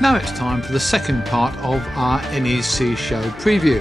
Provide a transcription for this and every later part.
Now it's time for the second part of our NEC show preview.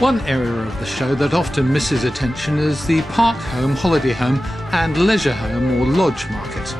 One area of the show that often misses attention is the park home, holiday home and leisure home or lodge market.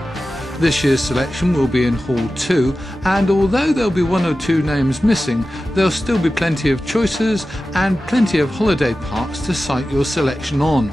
This year's selection will be in Hall 2 and although there'll be one or two names missing, there'll still be plenty of choices and plenty of holiday parks to site your selection on.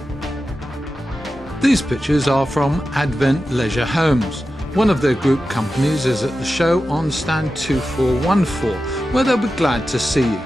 These pictures are from Advent Leisure Homes. One of their group companies is at the show on stand 2414, where they'll be glad to see you.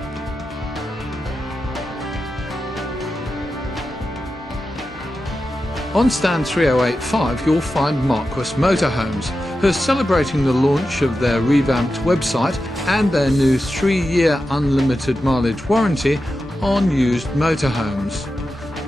On stand 3085 you'll find Marquis Motorhomes, who are celebrating the launch of their revamped website and their new three-year unlimited mileage warranty on used motorhomes.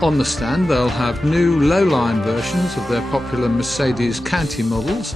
On the stand, they'll have new low-line versions of their popular Mercedes County models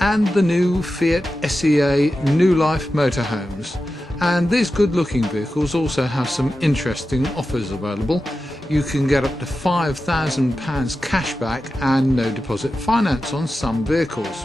and the new Fiat SEA New Life motorhomes. And these good-looking vehicles also have some interesting offers available. You can get up to £5,000 cash back and no deposit finance on some vehicles.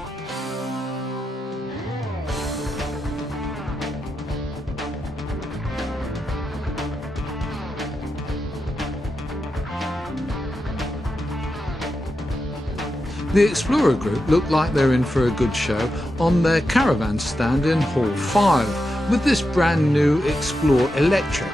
The Explorer Group look like they're in for a good show on their caravan stand in Hall 5 with this brand new Explore Electric.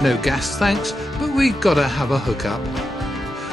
No gas thanks, but we gotta have a hookup.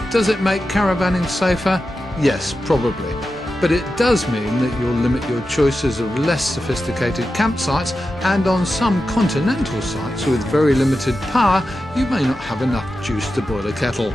Does it make caravanning safer? Yes, probably. But it does mean that you'll limit your choices of less sophisticated campsites and on some continental sites with very limited power you may not have enough juice to boil a kettle.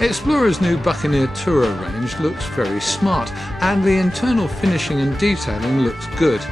Explorer's new Buccaneer Tourer range looks very smart and the internal finishing and detailing looks good.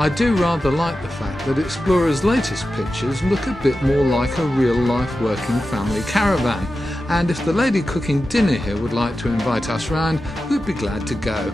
I do rather like the fact that Explorer's latest pictures look a bit more like a real life working family caravan and if the lady cooking dinner here would like to invite us round we'd be glad to go.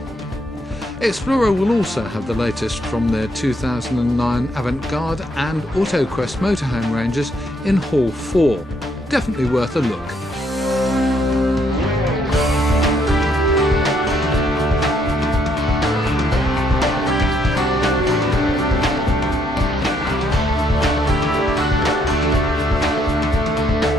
Explorer will also have the latest from their 2009 Avantgarde and AutoQuest motorhome ranges in Hall 4. Definitely worth a look.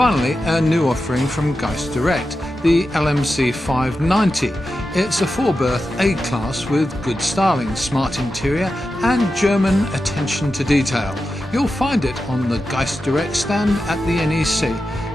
Finally, a new offering from Geist Direct, the LMC 590. It's a four-berth A-class with good styling, smart interior and German attention to detail. You'll find it on the Geist Direct stand at the NEC.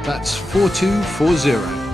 That's 4240.